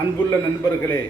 அன்புள்ள நண்பர்களே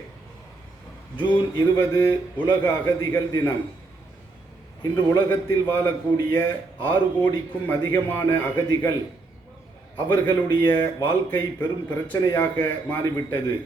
ஜூன் இருபது உலக அகதிகள் தினம். இன்று உலகத்தில் வாழக்கூடிய ஆறு கோடிக்கும் அதிகமான அகதிகள் அவர்களுடைய வாழ்க்கை பெரும் பிரச்சனையாக மாறிவிட்டது.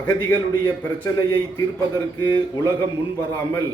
அகதிகளுடைய பிரச்சனையை தீர்ப்பதற்கு உலகம் முன்வராமல்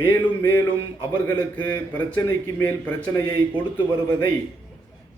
மேலும் மேலும் அவர்களுக்கு பிரச்சனைக்கு மேல் பிரச்சனையை கொடுத்து வருவதை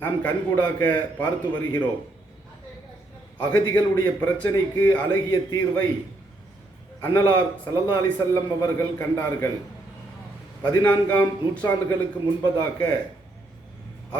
நாம் கண்கூடாக பார்த்து வருகிறோம். அகதிகளுடைய பிரச்சனைக்கு அழகிய தீர்வை அன்னலார் சல்லல்லா அலிசல்லம் அவர்கள் கண்டார்கள். பதினான்காம் நூற்றாண்டுகளுக்கு முன்பதாக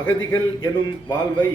அகதிகள் எனும் வாழ்வை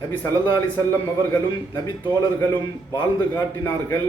நபி சல்லா அலி செல்லம் அவர்களும் நபி தோழர்களும் வாழ்ந்து காட்டினார்கள்.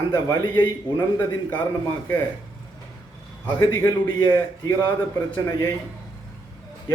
அந்த வழியை உணர்ந்ததின் காரணமாக அகதிகளுடைய தீராத பிரச்சனையை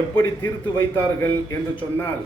எப்படி தீர்த்து வைத்தார்கள் என்று சொன்னால்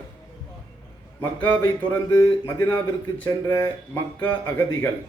மக்காவை துறந்து மதினாவிற்கு சென்ற மக்கா அகதிகள்.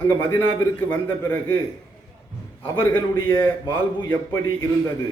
அங்கே மதினாவிற்கு வந்த பிறகு அவர்களுடைய வாழ்வு எப்படி இருந்தது?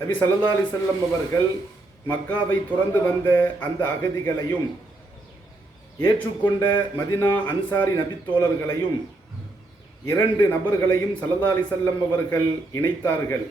நபி சல்லா அலி செல்லம் அவர்கள் மக்காவை துறந்து வந்த அந்த அகதிகளையும் ஏற்றுக்கொண்ட மதினா அன்சாரி நபித்தோழர்களையும் இரண்டு நபர்களையும் சல்லா அலி செல்லம் அவர்கள் இணைத்தார்கள்.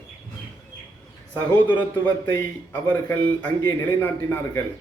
சகோதரத்துவத்தை அவர்கள் அங்கே நிலைநாட்டினார்கள்.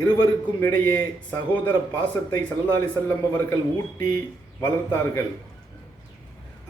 இருவருக்கும் இடையே சகோதர பாசத்தை சல்லா செல்லம் அவர்கள் ஊட்டி வளர்த்தார்கள்.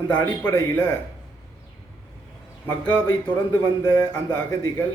அந்த அடிப்படையில் மக்காவை தொடர்ந்து வந்த அந்த அகதிகள்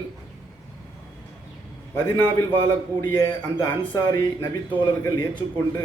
மதினாவில் வாழக்கூடிய அந்த அன்சாரி நபித்தோழர்கள் ஏற்றுக்கொண்டு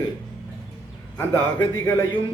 அந்த அகதிகளையும்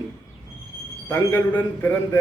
தங்களுடன் பிறந்த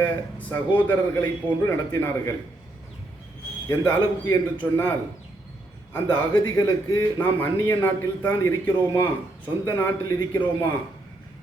சகோதரர்களைப் போன்று நடத்தினார்கள். எந்த அளவுக்கு என்று சொன்னால் அந்த அகதிகளுக்கு நாம் அந்நிய நாட்டில் தான் இருக்கிறோமா? சொந்த நாட்டில் இருக்கிறோமா?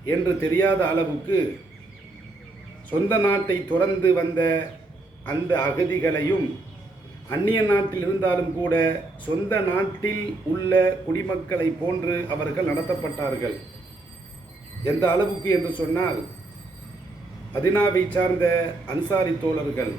என்று தெரியாத அளவுக்கு சொந்த நாட்டை துறந்து வந்த அந்த அகதிகளையும் அந்நிய நாட்டில் இருந்தாலும் கூட சொந்த நாட்டில் உள்ள குடிமக்களை போன்று அவர்கள் நடத்தப்பட்டார்கள். எந்த அளவுக்கு என்று சொன்னால் மதினாவை சார்ந்த அன்சாரி தோழர்கள்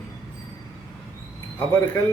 அவர்கள்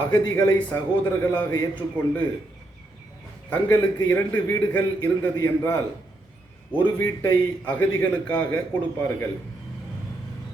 அகதிகளை சகோதரர்களாக ஏற்றுக்கொண்டு தங்களுக்கு இரண்டு வீடுகள் இருந்தது என்றால் ஒரு வீட்டை அகதிகளுக்காக கொடுப்பார்கள்.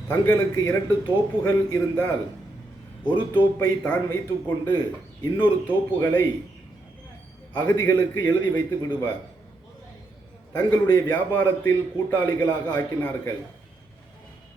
தங்களுக்கு இரண்டு தோப்புகள் இருந்தால் ஒரு தோப்பை தான் வைத்துக்கொண்டு இன்னொரு தோப்புகளை அகதிகளுக்கு எழுதி வைத்து விடுவார். தங்களுடைய வியாபாரத்தில் கூட்டாளிகளாக ஆக்கினார்கள்.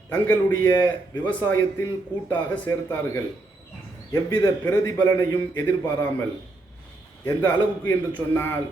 தங்களுடைய விவசாயத்தில் கூட்டாக சேர்த்தார்கள். எவ்வித பிரதிபலனையும் எதிர்பாராமல். எந்த அளவுக்கு என்று சொன்னால்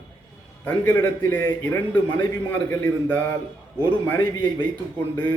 தங்களிடத்திலே இரண்டு மனைவிமார்கள் இருந்தால் ஒரு மனைவியை வைத்துக்கொண்டு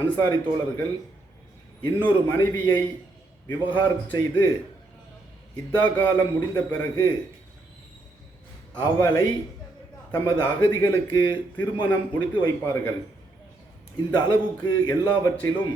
அனுசாரி தோழர்கள் இன்னொரு மனைவியை விவகாரம் செய்து இத்தா காலம் முடிந்த பிறகு அவளை தமது அகதிகளுக்கு திருமணம் முடித்து வைப்பார்கள். இந்த அளவுக்கு எல்லாவற்றிலும்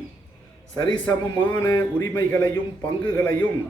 சரிசமமான உரிமைகளையும் பங்குகளையும்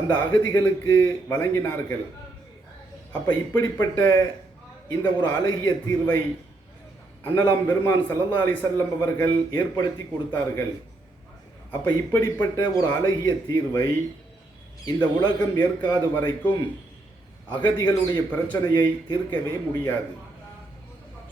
அந்த அகதிகளுக்கு வழங்கினார்கள். அப்போ இப்படிப்பட்ட இந்த ஒரு அழகிய தீர்வை அன்னலாம் பெருமான் சல்லல்லா அலி செல்லம் அவர்கள் ஏற்படுத்தி கொடுத்தார்கள். அப்போ இப்படிப்பட்ட ஒரு அழகிய தீர்வை இந்த உலகம் ஏற்காத வரைக்கும் அகதிகளுடைய பிரச்சனையை தீர்க்கவே முடியாது.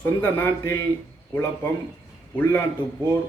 சொந்த நாட்டில் குழப்பம் உள்நாட்டு போர்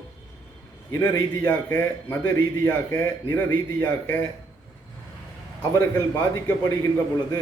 இன ரீதியாக மத ரீதியாக நிற ரீதியாக அவர்கள் பாதிக்கப்படுகின்ற பொழுது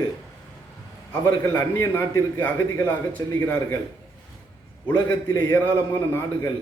அவர்கள் அந்நிய நாட்டிற்கு அகதிகளாக செல்லுகிறார்கள். உலகத்திலே ஏராளமான நாடுகள்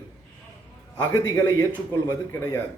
அகதிகளை ஏற்றுக்கொள்வது கிடையாது.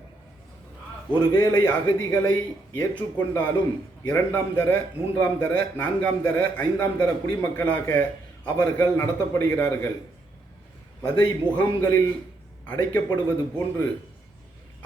ஒருவேளை அகதிகளை ஏற்றுக்கொண்டாலும் இரண்டாம் தர மூன்றாம் தர நான்காம் தர ஐந்தாம் தர குடிமக்களாக அவர்கள் நடத்தப்படுகிறார்கள். வதை முகாம்களில் அடைக்கப்படுவது போன்று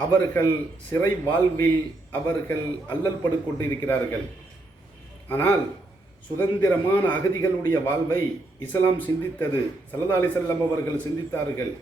அவர்கள் சிறை வாழ்வில் அவர்கள் அல்லல் படுக்கொண்டிருக்கிறார்கள் ஆனால் சுதந்திரமான அகதிகளுடைய வாழ்வை இஸ்லாம் சிந்தித்தது சல்லா அலிசல்லம் அவர்கள் சிந்தித்தார்கள்.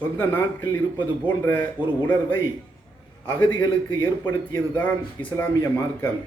சொந்த நாட்டில் இருப்பது போன்ற ஒரு உணர்வை அகதிகளுக்கு ஏற்படுத்தியதுதான் இஸ்லாமிய மார்க்கம்.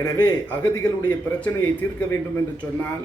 எனவே அகதிகளுடைய பிரச்சனையை தீர்க்க வேண்டும் என்று சொன்னால்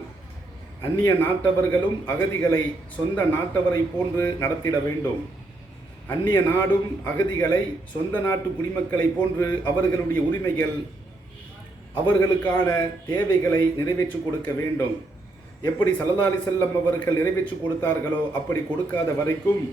அந்நிய நாட்டவர்களும் அகதிகளை சொந்த நாட்டவரை போன்று நடத்திட வேண்டும். அந்நிய நாடும் அகதிகளை சொந்த நாட்டு குடிமக்களை போன்று அவர்களுடைய உரிமைகள் அவர்களுக்கான தேவைகளை நிறைவேற்றி கொடுக்க வேண்டும். எப்படி சல்லதாலி செல்லம் அவர்கள் நிறைவேற்றி கொடுத்தார்களோ அப்படி கொடுக்காத வரைக்கும்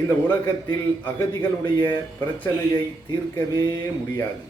இந்த உலகத்தில் அகதிகளுடைய பிரச்சனையை தீர்க்கவே முடியாது.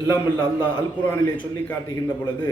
இல்லாமல் அல்லாஹ் அல் குரானிலே சொல்லி காட்டுகின்ற பொழுது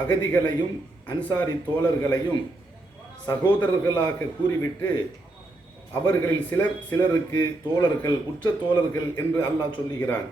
அகதிகளையும் அன்சாரி தோழர்களையும் சகோதரர்களாக கூறிவிட்டு அவர்களில் சிலர் சிலருக்கு தோழர்கள் உற்ற தோழர்கள் என்று அல்லாஹ் சொல்லுகிறான்.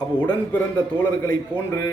அப்போ உடன் பிறந்த தோழர்களை போன்று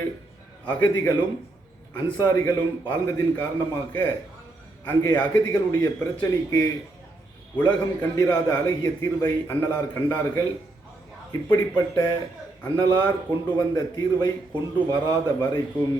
அகதிகளும் அன்சாரிகளும் வாழ்ந்ததின் காரணமாக அங்கே அகதிகளுடைய பிரச்சனைக்கு உலகம் கண்டிராத அழகிய தீர்வை அன்னலார் கண்டார்கள். இப்படிப்பட்ட அன்னலார் கொண்டு வந்த தீர்வை கொண்டு வராத வரைக்கும்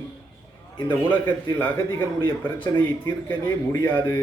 இந்த உலகத்தில் அகதிகளுடைய பிரச்சனையை தீர்க்கவே முடியாது.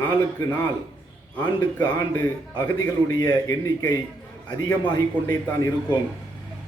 நாளுக்கு நாள் ஆண்டுக்கு ஆண்டு அகதிகளுடைய எண்ணிக்கை அதிகமாகிக் கொண்டே தான் இருக்கும்.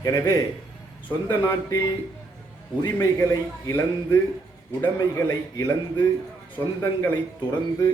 எனவே சொந்த நாட்டில் உரிமைகளை இழந்து உடைமைகளை இழந்து சொந்தங்களை துறந்து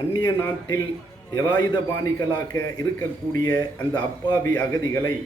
அந்நிய நாட்டில் நிராயுதபாணிகளாக இருக்கக்கூடிய அந்த அப்பாவி அகதிகளை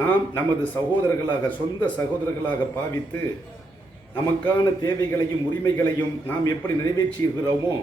நாம் நமது சகோதரர்களாக சொந்த சகோதரர்களாக பாவித்து நமக்கான தேவைகளையும் உரிமைகளையும் நாம் எப்படி நிறைவேற்றியிருக்கிறோமோ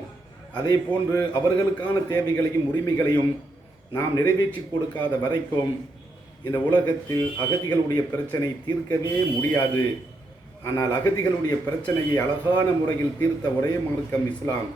அதே போன்று அவர்களுக்கான தேவைகளையும் உரிமைகளையும் நாம் நிறைவேற்றி கொடுக்காத வரைக்கும் இந்த உலகத்தில் அகதிகளுடைய பிரச்சனை தீர்க்கவே முடியாது. ஆனால் அகதிகளுடைய பிரச்சனையை அழகான முறையில் தீர்த்த ஒரே மார்க்கம் இஸ்லாம்.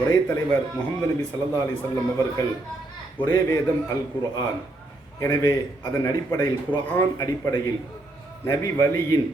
ஒரே தலைவர் முகமது நபி சல்லா அலி சொல்லம் அவர்கள் ஒரே வேதம் அல் குர்ஆன். எனவே அதன் அடிப்படையில் குர்ஆன் அடிப்படையில் நபி வழியின்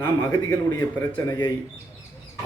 நாம் அகதிகளுடைய பிரச்சனையை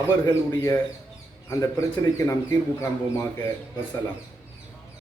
அவர்களுடைய அந்த பிரச்சனைக்கு நாம் தீர்வு காண்போமாக வசலாம்.